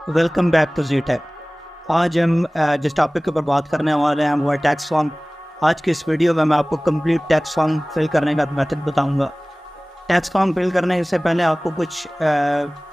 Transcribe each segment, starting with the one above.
Welcome back to G tech आज हम जिस टॉपिक के ऊपर बात करने वाले हैं, वो है टैक्स फॉर्म आज की इस वीडियो में मैं आपको कंप्लीट टैक्स फॉर्म फिल करने का मेथड बताऊँगा। टैक्स फॉर्म फिल करने से पहले आपको कुछ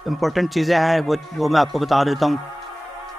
इम्पोर्टेंट चीज़ें हैं, वो वो मैं आपको बता देता हूँ।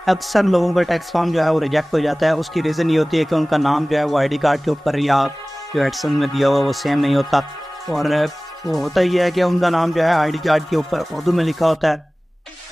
अक्सर लोगों का टैक्स फॉर्म जो है, वो रिजेक्ट हो जाता है। उसकी रीज़न ये होती है कि उनका नाम जो है, वो आईडी कार्ड के ऊपर या जो एडसन में दिया हुआ वो सेम नहीं होता। और वो होता ही है कि उनका नाम जो है आईडी कार्ड के ऊपर उर्दू में लिखा होता है।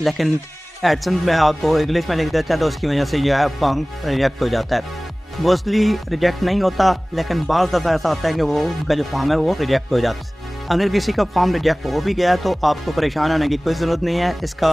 लेकिन एडसन में आपको इंग्लिश में लिख देते हैं तो उसकी वजह से जो है फॉर्म रिजेक्ट हो जाता है। मोस्टली रिजेक्ट नहीं होता, लेकिन बार दफ़ा ऐसा होता है कि वो, उनका जो फॉर्म है वो रिजेक्ट हो जाता है। अगर किसी का फॉर्म रिजेक्ट हो भी गया तो आपको परेशान होने की कोई ज़रूरत नहीं है। इसका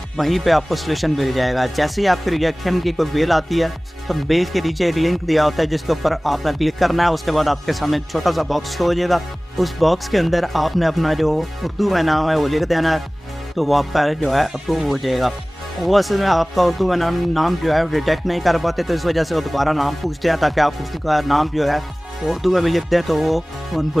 वहीं पे आपको सोल्यूशन मिल जाएगा। जैसे ही आपकी रिजेक्शन की कोई बेल आती है तो बेल के नीचे एक लिंक दिया होता है, जिसके ऊपर आपने क्लिक करना है, उसके बाद आपके सामने छोटा सा बॉक्स शो हो जाएगा। उस बॉक्स के अंदर आपने अपना जो उर्दू में नाम है, वो लिख देना है तो वो आपका जो है अप्रूव हो जाएगा। वो असल में आपका उर्दू में नाम नाम जो है डिटेक्ट नहीं कर पाते तो इस वजह से वो दोबारा नाम पूछते हैं ताकि आप उसका नाम जो है उर्दू में भी लिख दें तो वो उनको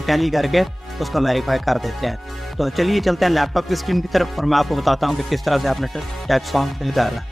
टैली करके उसको वेरीफाई कर देते हैं। तो चलिए चलते हैं लैपटॉप की स्क्रीन की तरफ़, और मैं आपको बताता हूँ कि किस तरह से आपने टैक्स फॉर्म फिल करना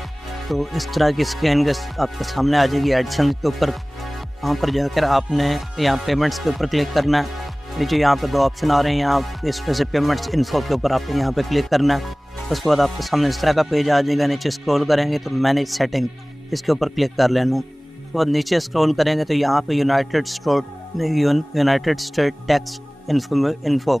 तो इस तरह की स्क्रीन के आपके सामने आ जाएगी एडिशन के ऊपर। वहाँ पर जाकर आपने यहाँ पेमेंट्स के ऊपर क्लिक करना है। नीचे यहाँ पर दो ऑप्शन आ रहे हैं। यहाँ इसमें से पेमेंट्स इन्फो के ऊपर आपको यहाँ पर क्लिक करना है। उसके बाद आपके सामने इस तरह का पेज आ जाएगा। नीचे स्क्रॉल करेंगे तो मैनेज सेटिंग, इसके ऊपर क्लिक कर लेना। उसके बाद नीचे स्क्रॉल करेंगे तो यहाँ पे United State, United State tax info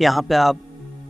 यहाँ पे आप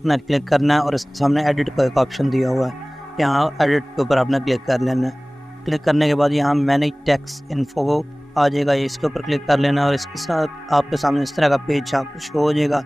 क्लिक करना है और इसके सामने एडिट का एक ऑप्शन दिया हुआ है। यहाँ एडिट के ऊपर आपने क्लिक कर लेना है। क्लिक करने के बाद यहाँ मैनेज टैक्स इन्फो आ जाएगा। इसके ऊपर क्लिक कर लेना और इसके साथ आपके सामने इस तरह का पेज आपको शो हो जाएगा।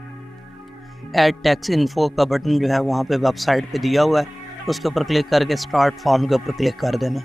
एड टैक्स इन्फो का बटन जो है वहाँ पे वेबसाइट पे दिया हुआ है। उसके ऊपर क्लिक करके स्टार्ट फॉर्म के ऊपर क्लिक कर देना।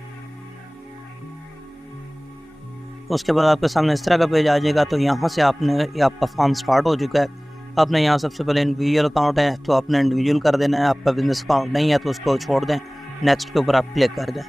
उसके बाद आपके सामने इस तरह का पेज आ जाएगा। तो यहाँ से आपने आपका फॉर्म स्टार्ट हो चुका है। आपने यहाँ सबसे पहले इंडिविजुअल अकाउंट है तो आपने इंडिविजुअल कर देना है। आपका बिज़नेस अकाउंट नहीं है तो उसको छोड़ दें। नेक्स्ट के ऊपर आप क्लिक कर दें।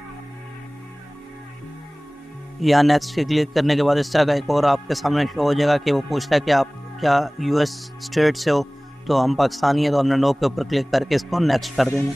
या नेक्स्ट के क्लिक करने के बाद इस तरह का एक और आपके सामने शो हो जाएगा कि वो पूछता है कि आप क्या यूएस स्टेट से हो? तो हम पाकिस्तानी हैं तो हमने नो के ऊपर क्लिक करके इसको नेक्स्ट कर देंगे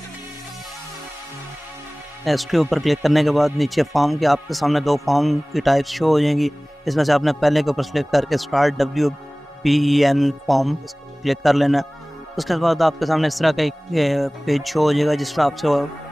नेक्स्ट के ऊपर क्लिक करने के बाद नीचे फॉर्म के आपके सामने दो फॉर्म की टाइप शो हो जाएँगी। इसमें से आपने पहले के ऊपर क्लिक करके start W P E N form click कर लेना। उसके बाद आपके सामने इस तरह का एक पेज शो हो जाएगा जिसमें आपसे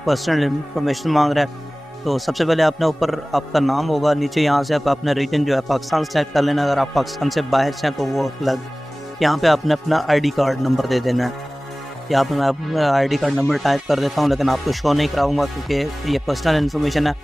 पर्सनल इन्फॉर्मेशन मांग रहा है। तो सबसे पहले आपने ऊपर आपका नाम होगा, नीचे यहाँ से आप अपना रीजन जो है पाकिस्तान सेलेक्ट कर लेना। अगर आप पाकिस्तान से बाहर से हैं तो वो अलग। यहाँ पे आपने अपना आईडी कार्ड नंबर दे देना है। यहाँ पे मैं अपना आई कार्ड नंबर टाइप कर देता हूँ, लेकिन आपको शो नहीं कराऊँगा क्योंकि ये पर्सनल इन्फॉर्मेशन है।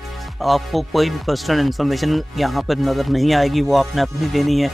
आपको कोई भी पर्सनल इन्फॉर्मेशन यहाँ पर नज़र नहीं आएगी, वो आपने अपनी देनी है।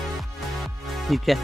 ठीक है।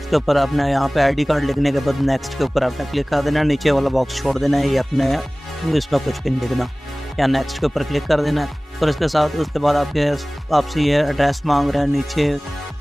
इसके ऊपर आपने यहाँ पे आईडी कार्ड लिखने के बाद नेक्स्ट के ऊपर आपने क्लिक कर देना। नीचे वाला बॉक्स छोड़ देना है, ये अपने इसमें कुछ भी लिखना। या नेक्स्ट के ऊपर क्लिक कर देना है। और इसके साथ उसके बाद आपके आपसे ये एड्रेस मांग रहे हैं, नीचे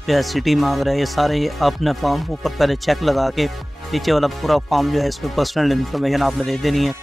जो है सिटी मांग रहा है, ये सारे अपने फॉर्म ऊपर पहले चेक लगा के नीचे वाला पूरा फॉर्म जो है इस पर पर्सनल इन्फॉर्मेशन आपने दे देनी है।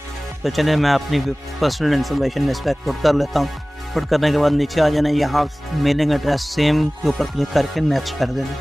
तो चलिए मैं अपनी पर्सनल इन्फॉर्मेशन इस पर पुट कर लेता हूँ। पुट करने के बाद नीचे आ जाना यहाँ मेलिंग एड्रेस सेम के ऊपर क्लिक करके नेक्स्ट कर देना।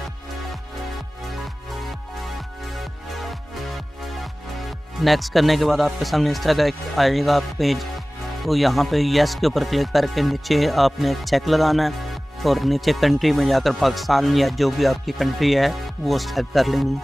नेक्स्ट करने के बाद आपके सामने इस तरह का एक आएगा पेज तो यहाँ पे यस के ऊपर क्लिक करके नीचे आपने एक चेक लगाना है और नीचे कंट्री में जाकर पाकिस्तान या जो भी आपकी कंट्री है, वो सेलेक्ट कर लेनी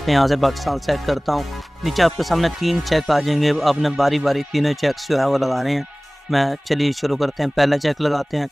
मैं यहाँ से पाकिस्तान सेलेक्ट करता हूँ। नीचे आपके सामने तीन चेक आ जाएँगे। आपने बारी बारी तीनों चेक्स जो है वो लगाने हैं। मैं चलिए शुरू करते हैं। पहला चेक लगाते हैं।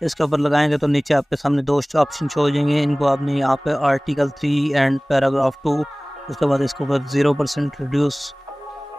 इसके ऊपर लगाएँगे तो नीचे आपके सामने दो ऑप्शन हो जाएँगे। इनको आपने यहाँ पे article three and paragraph two उसके बाद इसके ऊपर zero percent reduce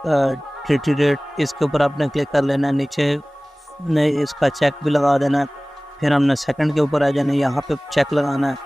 treaty rate इसके ऊपर आपने क्लिक कर लेना है, नीचे ने इसका चेक भी लगा देना है, फिर हमने सेकंड के ऊपर आ जाना है, यहाँ पे चेक लगाना है।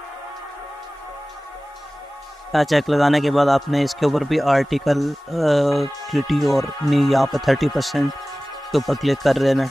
चेक लगाने के बाद आपने इसके ऊपर भी आर्टिकल ट्रिटी और नहीं यहाँ पर थर्टी परसेंट के ऊपर क्लिक कर है।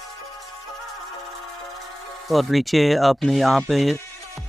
और नीचे आपने यहाँ पे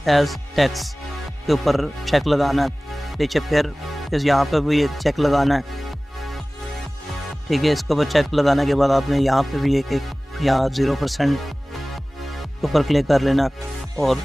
एज टैक्स के ऊपर चेक लगाना नीचे फिर इस यहाँ पे भी चेक लगाना है। ठीक है, इसके ऊपर चेक लगाने के बाद आपने यहाँ पे भी एक एक, यहाँ ज़ीरो परसेंट ऊपर क्लिक कर लेना और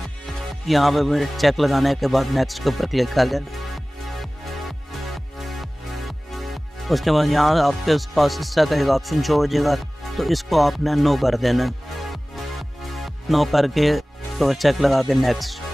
यहाँ पे चेक लगाने के बाद नेक्स्ट के ऊपर क्लिक कर लेना। उसके बाद यहाँ आपके पास तरह का एक ऑप्शन शो हो जाएगा तो इसको आपने नो कर देना। नो करके तो चेक लगा के नेक्स्ट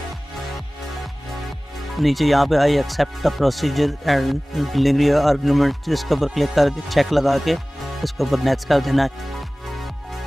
नीचे यहाँ पे I accept the procedure and delivery argument इसके ऊपर क्लिक करके चेक लगा के इसके ऊपर नेक्स्ट कर देना है।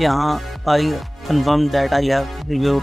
यहाँ I confirm that I have reviewed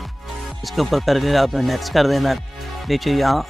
इसके ऊपर करके आपने नेक्स्ट कर देना है। नीचे यहाँ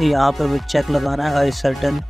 यहाँ पर भी चेक लगाना है। आई सर्टन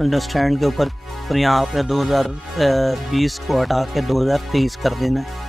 अंडरस्टैंड के ऊपर। और यहाँ आपने 2020 को हटा के 2023 कर देना है।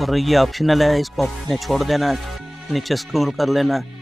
और ये ऑप्शनल है, इसको आपने छोड़ देना नीचे स्क्रोल कर लेना है।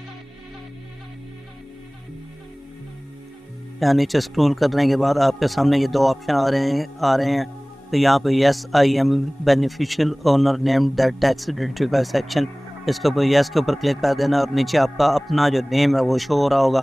यहाँ नीचे स्क्रोल करने के बाद आपके सामने ये दो ऑप्शन आ रहे हैं, आ रहे हैं। तो यहाँ पे yes I am beneficial owner name that tax identify section इसके ऊपर यस के ऊपर क्लिक कर देना और नीचे आपका अपना जो नेम है वो शो हो रहा होगा।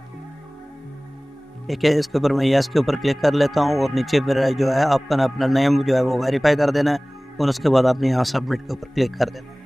ठीक है, इसके ऊपर मैं यस के ऊपर क्लिक कर लेता हूँ और नीचे फिर जो है आपका अपना नेम जो है वो वेरीफाई कर देना है और उसके बाद आपने यहाँ सबमिट के ऊपर क्लिक कर देना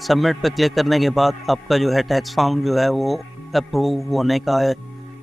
सबमिट पर क्लिक करने के बाद आपका जो है टैक्स फॉर्म जो है वो अप्रूव होने का है।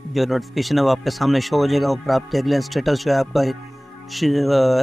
जो नोटिफिकेशन है वो आपके सामने शो हो जाएगा। ऊपर आप देख लें स्टेटस जो है आपका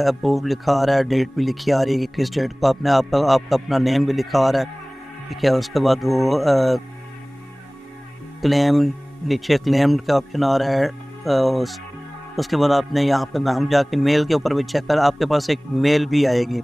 अप्रूव लिखा आ रहा है डेट भी लिखी आ रही है कि किस डेट को आपने आपका आपका अपना नेम भी लिखा आ रहा है। ठीक है उसके बाद वो क्लेम नीचे क्लेम का ऑप्शन आ रहा है उस, उसके बाद आपने यहाँ पे हम जाके मेल के ऊपर भी चेक कर आपके पास एक मेल भी आएगी।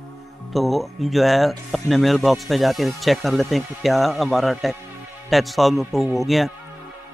तो जो है अपने मेल बॉक्स में जाके चेक कर लेते हैं कि क्या हमारा टैक्स टैक्स फॉर्म अप्रूव हो गया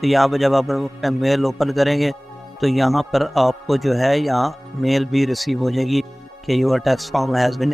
तो यहाँ पर जब आप मेल ओपन करेंगे तो यहाँ पर आपको जो है, यहाँ मेल भी रिसीव हो जाएगी कि your tax form has been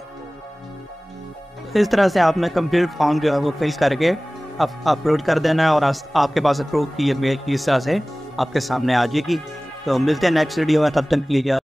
इस तरह से आपने कंप्लीट फॉर्म जो है वो फिल करके आप अपलोड कर देना है और आपके पास अप्रूव की मेल की इस तरह से आपके सामने आ जाएगी। तो मिलते हैं नेक्स्ट वीडियो में, तब तक लीजिए